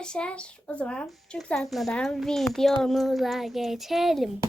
Arkadaşlar o zaman çok uzatmadan videomuza geçelim.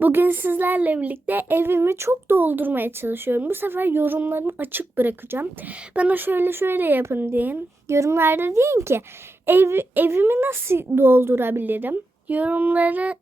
Bugün sizlerle birlikte evimi çok doldurmaya çalışıyorum. Bu sefer yorumlarımı açık bırakacağım. Bana şöyle şöyle yapın deyin. Yorumlarda deyin ki ev, evimi nasıl doldurabilirim? Yorumları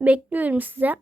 bekliyorum size.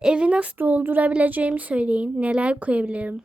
Evi nasıl doldurabileceğimi söyleyin. Neler koyabilirim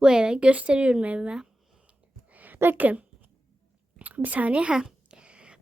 bu eve. Gösteriyorum evime. Bakın. Bir saniye. ha.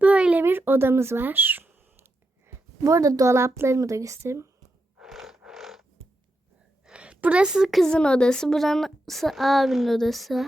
Böyle bir odamız var. Bu arada dolaplarımı da göstereyim. Burası kızın odası. Burası abinin odası.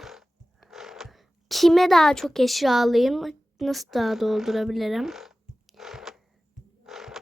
Kime daha çok eşya alayım? Nasıl daha doldurabilirim?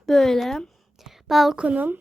Böyle. Balkonum.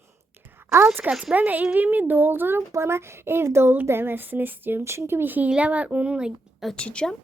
Alt kat. Ben evimi doldurup bana ev dolu demesini istiyorum. Çünkü bir hile var onunla açacağım.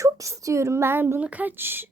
Çok istiyorum ben bunu kaç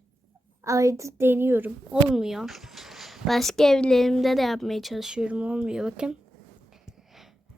aydır deniyorum. Olmuyor. Başka evlerimde de yapmaya çalışıyorum. Olmuyor bakın.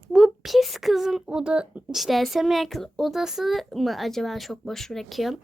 Bu pis kızın oda işte Semih kız odası mı acaba çok boş bırakıyor?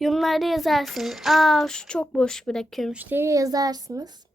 Yorumlarda yazarsınız. Aa şu çok boş bırakıyormuş diye yazarsınız.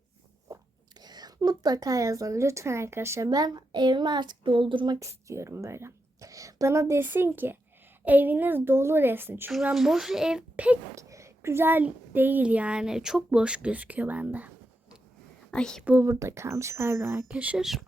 Mutlaka yazın lütfen arkadaşlar. Ben evimi artık doldurmak istiyorum böyle. Bana desin ki eviniz dolu desin. Çünkü ben boş ev pek güzel değil yani. Çok boş gözüküyor bende. Ay bu burada kalmış. Pardon arkadaşlar.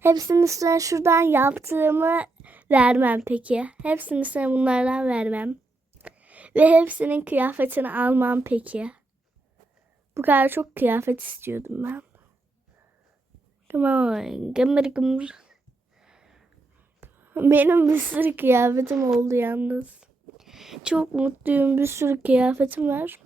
Hepsinin üstüne şuradan yaptığımı vermem peki. Hepsinin üstüne bunlardan vermem. Ve hepsinin kıyafetini almam peki. Bu kadar çok kıyafet istiyordum ben. Come on. Gımır gımır. Benim bir sürü kıyafetim oldu yalnız. Çok mutluyum. Bir sürü kıyafetim var.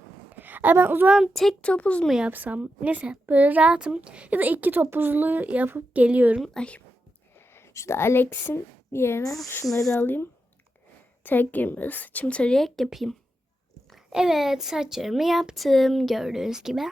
Ay ben o zaman tek topuz mu yapsam? Neyse böyle rahatım. Ya da iki topuzlu yapıp geliyorum. Ay. Şurada Alex'in yerine şunları alayım. Tek saçım tarayarak yapayım. Evet saçlarımı yaptım gördüğünüz gibi.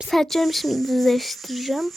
Saçlarımı şimdi düzleştireceğim.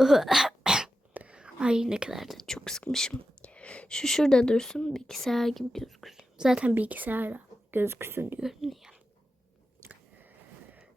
Ay ne kadar da çok sıkmışım. Şu şurada dursun bilgisayar gibi gözüksün. Zaten bilgisayar gözüksün diyorum ya.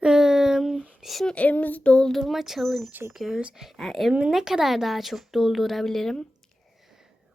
Ee, şimdi evimizi doldurma challenge çekiyoruz. Yani evimi ne kadar daha çok doldurabilirim?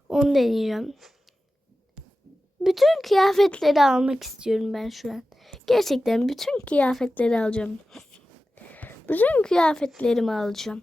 Onu deneyeceğim. Bütün kıyafetleri almak istiyorum ben şu an. Gerçekten bütün kıyafetleri alacağım. Bütün kıyafetlerimi alacağım.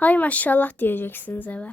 Hay maşallah diyeceksiniz eve.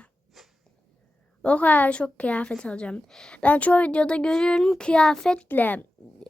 O kadar çok kıyafet alacağım. Ben çoğu videoda görüyorum kıyafetle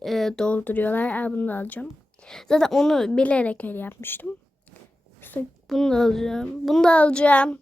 e, dolduruyorlar. Aa, bunu da alacağım. Zaten onu bilerek öyle yapmıştım. Bunu da alacağım. Bunu da alacağım.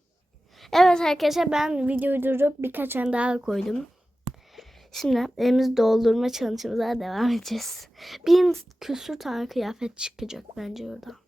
Evet arkadaşlar ben videoyu durdurup birkaç tane daha koydum. Şimdi elimizi doldurma challenge'ımıza devam edeceğiz. Bin küsur tane kıyafet çıkacak bence orada.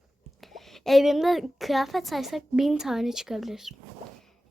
Evimde kıyafet saysak bin tane çıkabilir.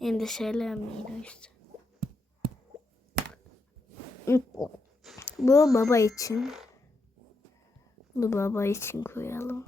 Endişelenmeyin o yüzden. Bu baba için. Bu baba için koyalım.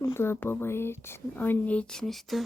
Bu da baba için. Anne için işte.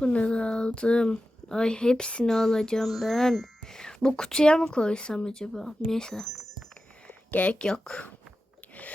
Bunu da aldım. Ay hepsini alacağım ben. Bu kutuya mı koysam acaba? Neyse. Gerek yok.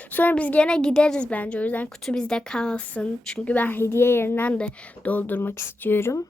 Sonra biz gene gideriz bence. O yüzden kutu bizde kalsın. Çünkü ben hediye yerinden de doldurmak istiyorum.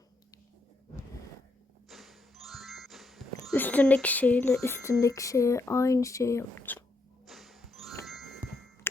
Üstündeki şeyle üstündeki şeye aynı şey yaptım.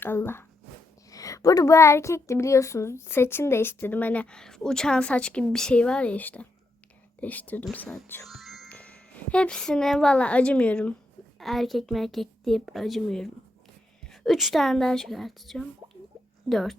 Allah. Burada bu erkekti biliyorsunuz. Saçını değiştirdim. Hani uçan saç gibi bir şey var ya işte. Değiştirdim sadece. Hepsine valla acımıyorum. Erkek merkek deyip acımıyorum. Üç tane daha çıkartacağım. Dört.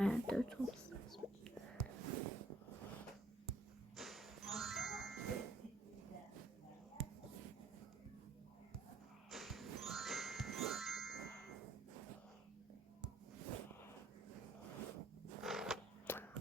Evet dört olsun.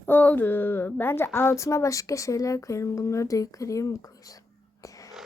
Oldu. Bence altına başka şeyler koyalım. Bunları da yukarıya mı koysam?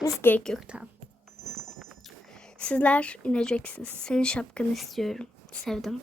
Biz gerek yok tamam. Sizler ineceksiniz. Senin şapkanı istiyorum. Sevdim.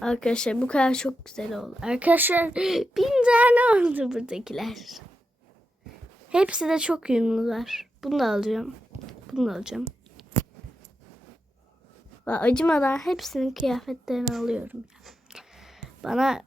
Arkadaşlar bu kadar çok güzel oldu. Arkadaşlar bin tane oldu buradakiler. Hepsi de çok uyumlular. Bunu da alacağım. Bunu da alacağım. Ve acımadan hepsinin kıyafetlerini alıyorum. Bana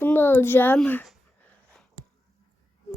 bunu da alacağım.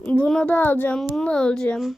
Bunu da alacağım. Bunu da alacağım.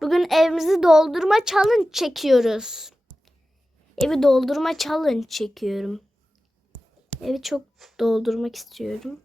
Bugün evimizi doldurma challenge çekiyoruz. Evi doldurma challenge çekiyorum. Evi çok doldurmak istiyorum.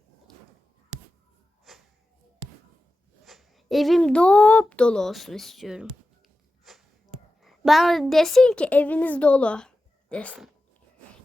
Evim dop dolu olsun istiyorum. Bana desin ki eviniz dolu desin.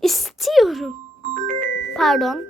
İstiyorum. Pardon.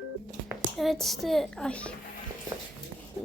Evet işte ay.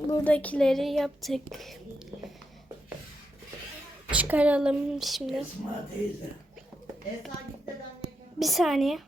Buradakileri yaptık. Çıkaralım şimdi. Bir saniye.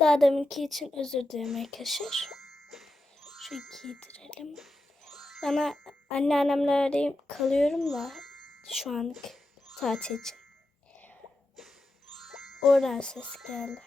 Daha deminki için özür dilerim arkadaşlar. Şu giydirelim. Bana anneannemlerdeyim kalıyorum da şu anlık tatil için. Oradan ses geldi.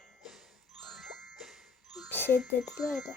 Bir şey dediler de.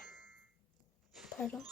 Pardon.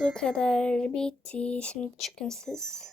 Bu kadar bitti. Şimdi çıkın siz.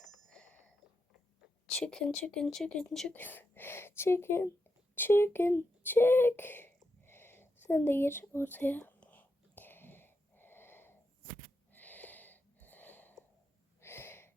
Çıkın çıkın çıkın çıkın. Çıkın çıkın çık. Sen de gir ortaya.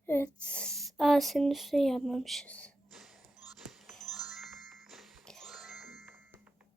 Evet. Aa senin üstüne yapmamışız.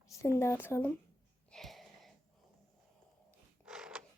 Seni de atalım.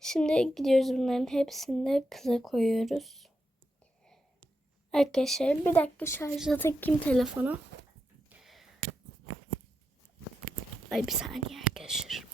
Şimdi gidiyoruz bunların hepsini de kıza koyuyoruz. Arkadaşlar bir dakika şarja takayım telefonu. Ay bir saniye arkadaşlar.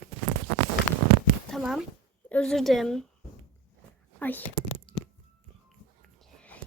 Tamam. Özür dilerim. Ay.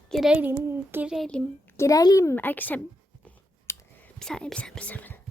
Girelim, girelim, girelim. Arkadaşlar bir saniye, bir saniye, bir saniye.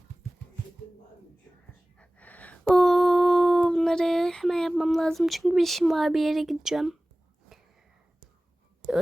Lazım çünkü bir işim var bir yere gideceğim.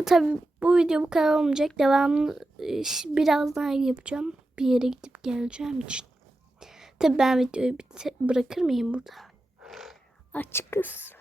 Tabii bu video bu kadar olmayacak. Devamlı e, biraz daha yapacağım. Bir yere gidip geleceğim için. Tabii ben videoyu bırakır mıyım burada? Aç kız.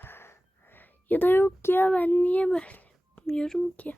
Ya da yok ya ben niye böyle yapmıyorum ki?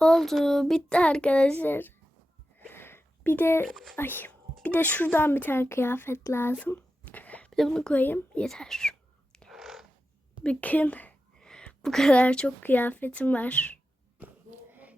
Oldu. Bitti arkadaşlar. Bir de ay bir de şuradan bir tane kıyafet lazım. Bir de bunu koyayım. Yeter. Bakın bu kadar çok kıyafetim var.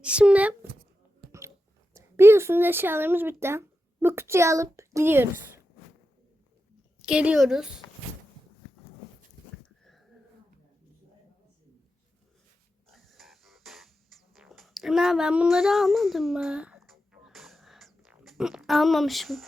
Şimdi biliyorsunuz eşyalarımız bitti. Bu kutuyu alıp gidiyoruz. Geliyoruz. Ana ben bunları almadım mı? Almamışım.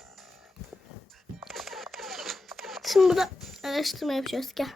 Şimdi burada araştırma yapacağız. Gel.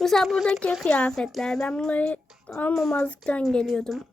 Mesela buradaki kıyafetler. Ben bunları almamazlıktan geliyordum.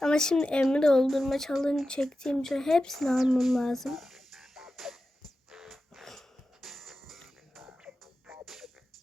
Ama şimdi evimi doldurma challenge çektiğim için hepsini almam lazım.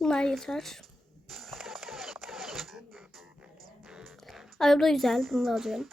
Bunlar yeter. Da güzel. Bunu alıyorum.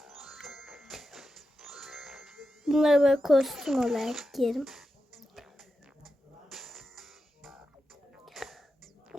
Bunları böyle kostüm olarak giyerim.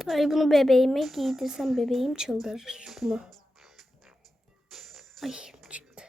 Ay bunu bebeğime giydirsem bebeğim çıldırır bunu. Ay çıktı.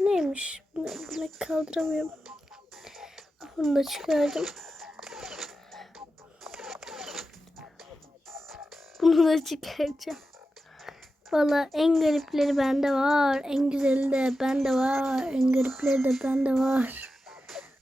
Neymiş? Bunu, bunu kaldıramıyorum. Bunu da çıkardım. Bunu da çıkaracağım. Valla en garipleri bende var. En güzeli de bende var. En garipleri de bende var.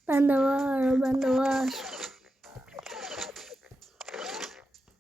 Bende var. Bende var.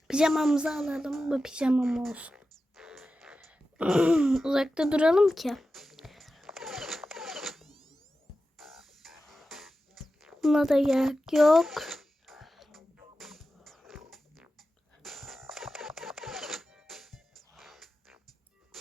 Pijamamızı alalım. Bu pijamam olsun. Uzakta duralım ki. Buna da gerek yok.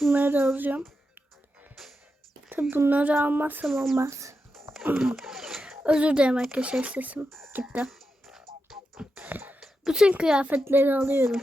Bunları da alacağım. Tabi bunları almazsam olmaz. Özür dilerim arkadaşlar sesim gitti. Bütün kıyafetleri alıyorum.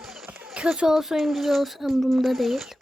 Kötü olsun güzel olsun umurumda değil.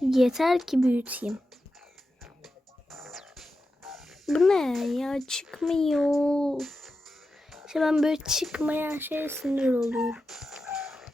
Yeter ki büyüteyim. Bu ne ya çıkmıyor. İşte ben böyle çıkmayan şeye sinir oluyorum.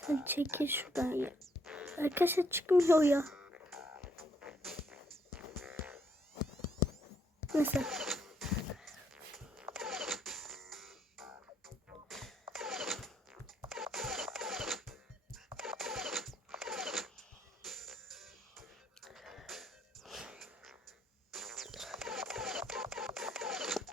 Sen çekil şuradan ya. Arkadaşlar çıkmıyor ya. Neyse.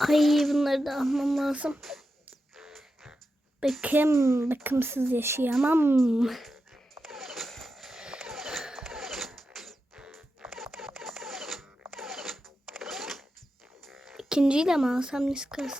Ay bunları da almam lazım. Bakım, bakımsız yaşayamam. İkinciyi de mi alsam Niskas?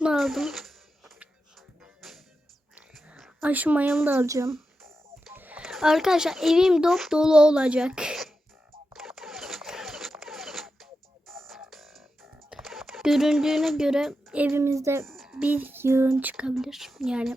Bunu aldım. Ay şu mayamı da alacağım. Arkadaşlar evim dop dolu olacak. Göründüğüne göre evimizde bir yığın çıkabilir. Yani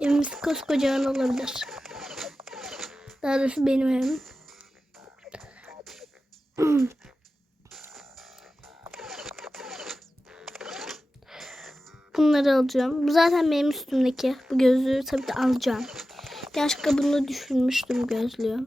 evimiz koskocaman olabilir. Daha doğrusu benim evim. Bunları alacağım. Bu zaten benim üstümdeki. Bu gözlüğü tabii ki alacağım. Yanlışlıkla bunu düşürmüştüm gözlüğü.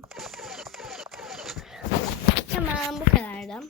Tamam bu kadar da.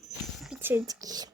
Bitirdik.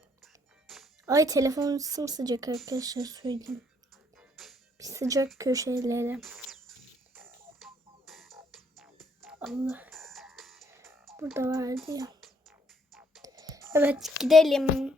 Ay telefon sımsıcak arkadaşlar söyleyeyim. Bir sıcak köşeleri. Allah. Burada vardı ya. Evet gidelim.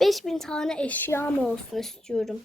5000 tane eşyam olsun istiyorum.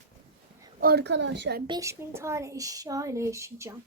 Arkadaşlar 5000 tane eşya ile yaşayacağım.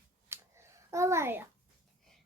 Allah ya.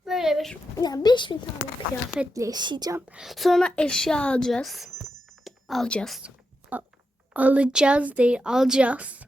Böyle bir yani 5000 tane kıyafetle yaşayacağım. Sonra eşya alacağız. Alacağız. A- alacağız değil, alacağız.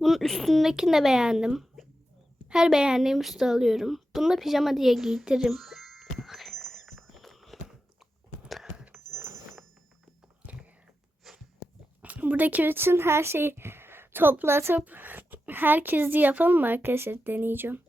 Bunun üstündekini de beğendim. Her beğendiğim üstü alıyorum. Bunu da pijama diye giydiririm. Buradaki bütün her şeyi toplatıp herkesi yapalım mı arkadaşlar? Deneyeceğim.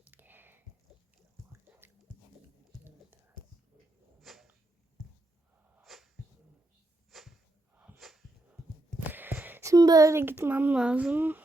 Şimdi böyle gitmem lazım.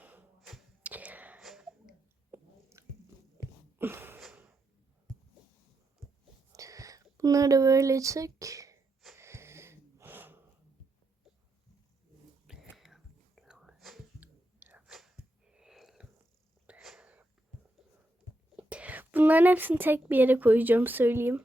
Bunları da böyle çek. Bunların hepsini tek bir yere koyacağım söyleyeyim.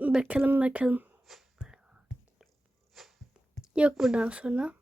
Bakalım bakalım. Yok buradan sonra.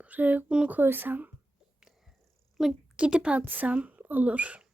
Buraya bunu koysam. Bunu gidip atsam olur.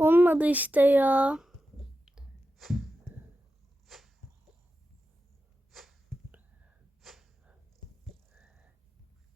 Olmadı işte ya.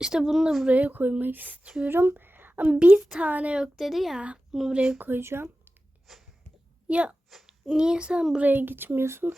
İşte bunu da buraya koymak istiyorum. Ama bir tane yok dedi ya. Bunu buraya koyacağım. Ya niye sen buraya gitmiyorsun?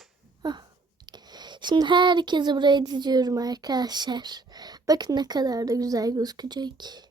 Şimdi herkesi buraya diziyorum arkadaşlar. Bakın ne kadar da güzel gözükecek.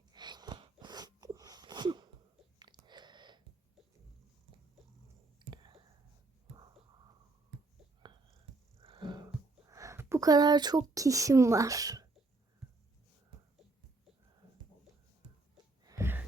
Bu kadar çok kişim var.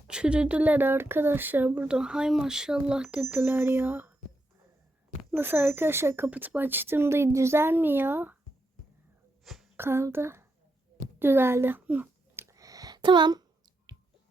Çürüdüler arkadaşlar burada. Hay maşallah dediler ya. Nasıl arkadaşlar kapatıp açtığımda düzelmiyor. Kaldı. Düzeldi. Hı. Tamam.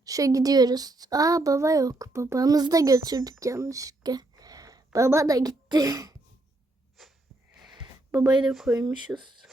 Şöyle gidiyoruz. Aa baba yok. Babamızı da götürdük yanlışlıkla. Baba da gitti. Babayı da koymuşuz.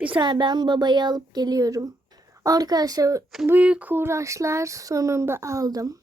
Bir saniye ben babayı alıp geliyorum. Arkadaşlar büyük uğraşlar sonunda aldım.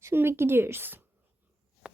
Şimdi gidiyoruz.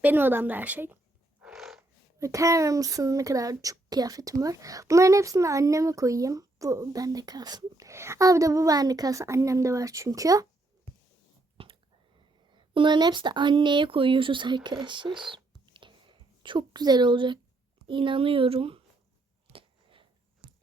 Benim odamda her şey. Bakar mısınız ne kadar çok kıyafetim var. Bunların hepsini anneme koyayım. Bu bende kalsın. Abi de bu bende kalsın. Annemde var çünkü. Bunların hepsi de anneye koyuyoruz arkadaşlar. Çok güzel olacak. İnanıyorum.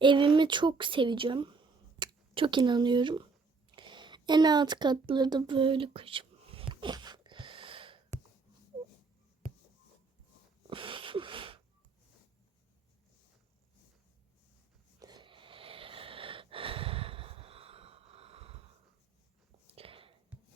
Evimi çok seveceğim. Çok inanıyorum. En alt katları da böyle koyacağım.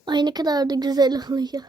Ay ne kadar da güzel oluyor.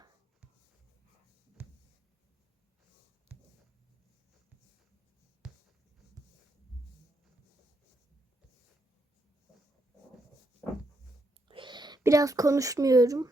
Biraz konuşmuyorum.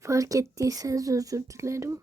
Fark ettiyseniz özür dilerim.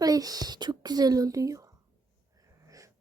Ay çok güzel oluyor.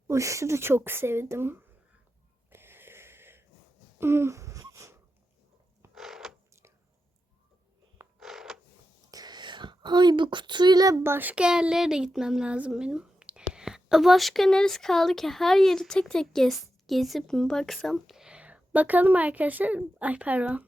Aşırı çok sevdim. Hmm. Ay bu kutuyla başka yerlere de gitmem lazım benim. Başka neresi kaldı ki? Her yeri tek tek gez, gezip mi baksam? Bakalım arkadaşlar. Ay pardon.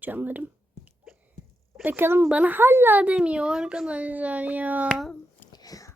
Canlarım. Bakalım bana hala demiyor arkadaşlar ya.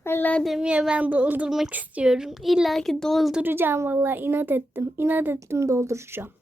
Hala demiyor ben doldurmak istiyorum. İlla ki dolduracağım vallahi inat ettim. İnat ettim dolduracağım.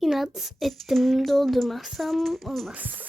İnat ettim doldurmazsam olmaz.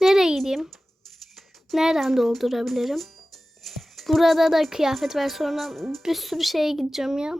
Nereye gideyim? Nereden doldurabilirim? Burada da kıyafet var sonra bir sürü şeye gideceğim ya.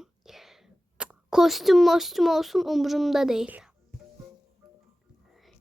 Kostüm mostüm olsun umurumda değil.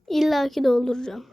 İlla ki dolduracağım.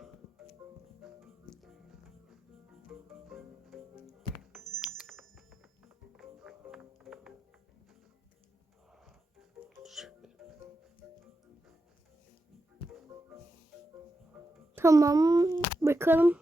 Tamam bakalım.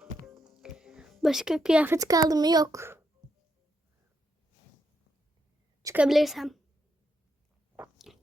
Başka kıyafet kaldı mı? Yok. Çıkabilirsem.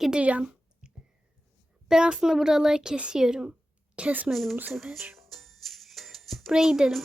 Gideceğim. Ben aslında buraları kesiyorum. Kesmedim bu sefer. Buraya gidelim.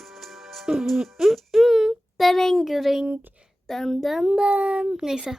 Dereng renk. Dan dan dan. Neyse.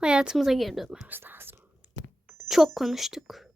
Hayatımıza geri dönmemiz lazım. Çok konuştuk.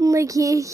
Bunu da giy.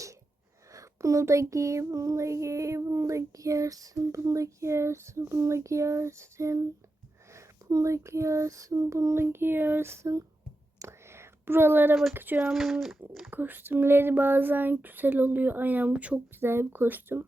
Bunu da giy, bunu da giy, bunu da giyersin, bunu da giyersin, bunu da giyersin. Bunu da giyersin, bunu da giyersin. Buralara bakacağım. Kostümleri bazen güzel oluyor. Aynen bu çok güzel bir kostüm.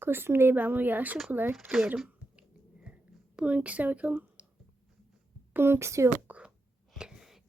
Kostüm değil ben bunu gerçek olarak giyerim. Bununkisine bakalım. Bununkisi yok.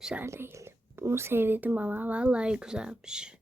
Güzel değil. Bunu sevdim ama vallahi güzelmiş.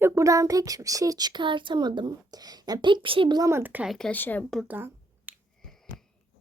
Yok buradan pek bir şey çıkartamadım. Ya pek bir şey bulamadık arkadaşlar buradan.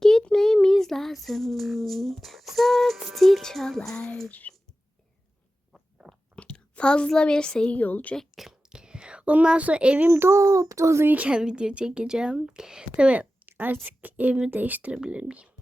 Gitmemiz lazım. Saat zil çalar. Fazla bir sevgi olacak. Ondan sonra evim dop doluyken video çekeceğim. Tabii artık evimi değiştirebilir miyim?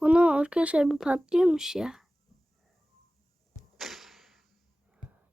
Ona arkadaşlar bu patlıyormuş ya.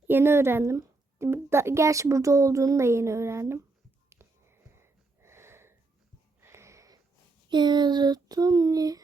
Yeni öğrendim. Gerçi burada olduğunu da yeni öğrendim. Yazdım ne?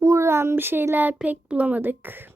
Buradan bir şeyler pek bulamadık.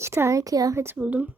İki tane kıyafet buldum.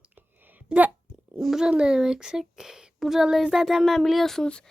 Bir de buralara baksak. Buraları zaten ben biliyorsunuz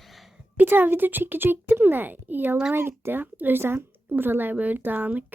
bir tane video çekecektim de yalana gitti. O yüzden buralar böyle dağınık.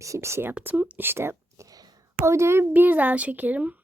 bir şey, bir şey yaptım. İşte o videoyu bir daha çekerim.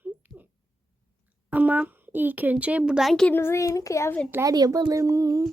Ama ilk önce buradan kendimize yeni kıyafetler yapalım.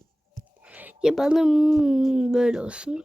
Yapalım. Böyle olsun.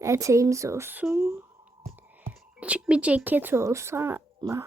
Eteğimiz olsun. Küçük bir ceket olsa ama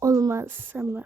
olmaz ama.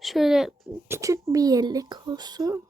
Şöyle küçük bir yelek olsun.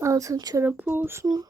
Altın çorabı olsun.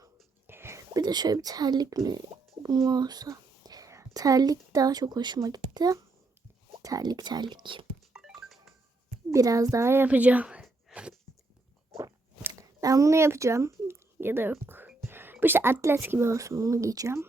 Bir de şöyle bir terlik mi mu olsa. Terlik daha çok hoşuma gitti. Terlik terlik. Biraz daha yapacağım. Ben bunu yapacağım. Ya da yok. Bu işte atlet gibi olsun bunu giyeceğim.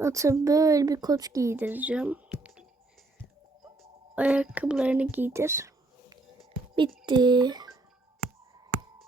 Ata böyle bir kot giydireceğim. Ayakkabılarını giydir. Bitti.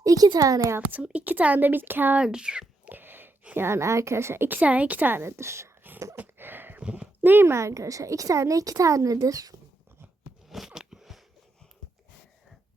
İki tane yaptım. İki tane de bir kârdır. Yani arkadaşlar iki tane iki tanedir. Değil mi arkadaşlar? İki tane iki tanedir.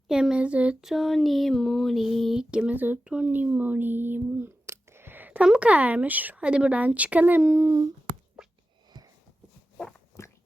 Gemeze Tony Mori, gemeze Tony Mori. Tam bu kadarmış. Hadi buradan çıkalım.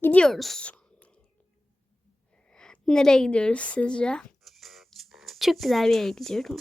Gidiyoruz. Nereye gidiyoruz sizce? Çok güzel bir yere gidiyorum.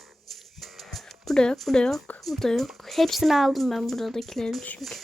Burada yok, burada yok, burada yok. Hepsini aldım ben buradakilerin çünkü.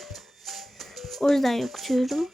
O yüzden yok diyorum.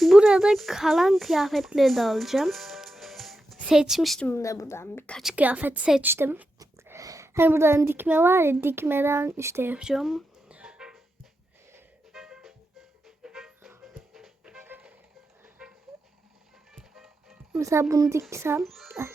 Burada kalan kıyafetleri de alacağım. Seçmiştim de buradan. Birkaç kıyafet seçtim. Hani buradan dikme var ya dikmeden işte yapacağım. Mesela bunu diksem. Ay.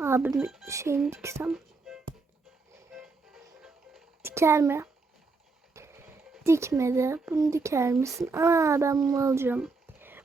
Abimin şeyini diksem. Diker mi? Dikmedi. Bunu diker misin? Aa ben bunu alacağım.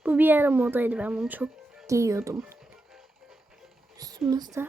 Bu bir ara modaydı. Ben bunu çok giyiyordum. Üstümüzde.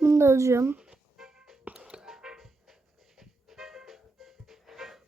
Bunu da alacağım.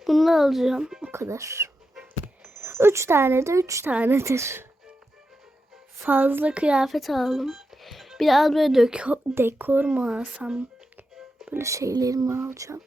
Bunu da alacağım. O kadar. Üç tane de üç tanedir. Fazla kıyafet aldım. Biraz böyle deko, dekor mu alsam? Böyle şeylerimi alacağım.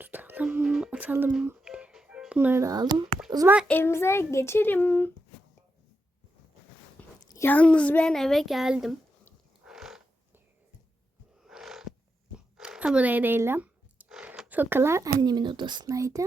Tutalım, atalım. Bunları da aldım. O zaman evimize geçelim. Yalnız ben eve geldim. Ha buraya değil. Sokalar annemin odasındaydı.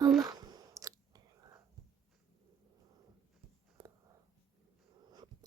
Allah.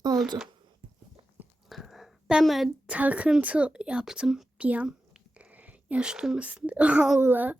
Oldu. Ben böyle takıntı yaptım bir an. Yaş durmasın. Allah.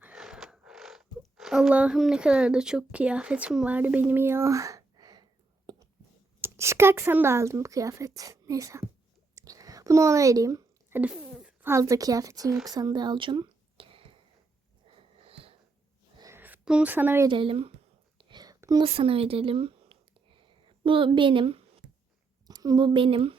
Allah'ım ne kadar da çok kıyafetim vardı benim ya. Çıkarsan da aldım kıyafet. Neyse. Bunu ona vereyim. Hadi fazla kıyafetin yok da alacağım. Bunu sana verelim. Bunu da sana verelim. Bu benim. Bu benim.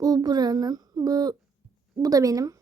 Bu buranın. Bu bu da benim.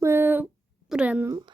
Bu buranın.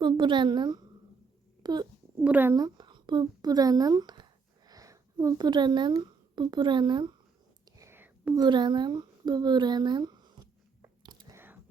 Bu buranın. Bu buranın. Bu buranın. Bu buranın. Bu buranın. Bu buranın. Bu buranın.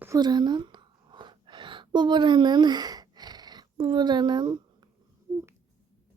Bu buranın. Bu buranın. Bu buranın.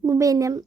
Bu benim.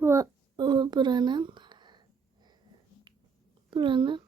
Bu, bu buranın. Buranın.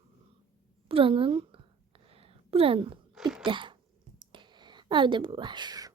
Buranın. Buranın. Bitti. Evde bu var.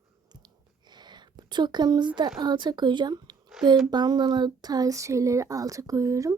Bu tokamızı da alta koyacağım. Böyle bandana tarzı şeyleri alta koyuyorum.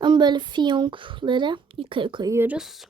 Ama böyle fiyonkları yukarı koyuyoruz.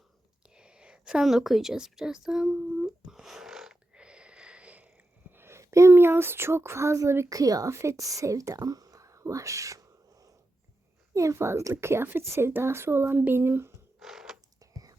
Sana da koyacağız birazdan. Benim yalnız çok fazla bir kıyafet sevdam var. En fazla kıyafet sevdası olan benim.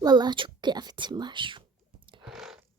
Vallahi çok kıyafetim var.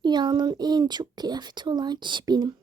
Dünyanın en çok kıyafeti olan kişi benim.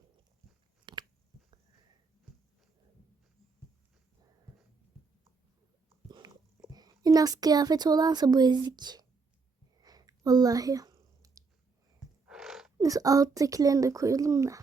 En az kıyafeti olansa bu ezik. Vallahi. Neyse alttakilerini de koyalım da.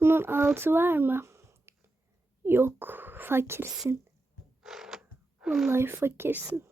Bunun altı var mı? Yok. Fakirsin. Vallahi fakirsin.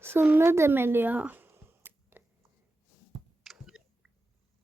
Sana ne demeli ya?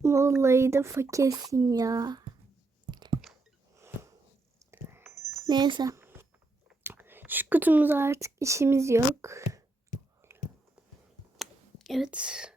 Vallahi de fakirsin ya. Neyse. Şu kutumuzda artık işimiz yok. Evet.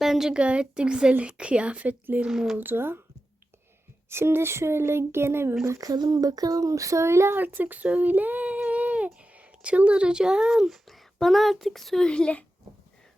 Bence gayet de güzel kıyafetlerim oldu. Şimdi şöyle gene bir bakalım. Bakalım söyle artık söyle. Çıldıracağım. Bana artık söyle.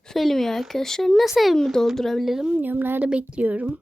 Söylemiyor arkadaşlar. Nasıl evimi doldurabilirim? Yorumlarda bekliyorum.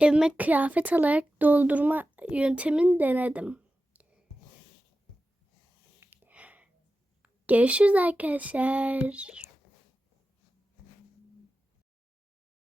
Evime kıyafet alarak doldurma yöntemini denedim. Görüşürüz arkadaşlar.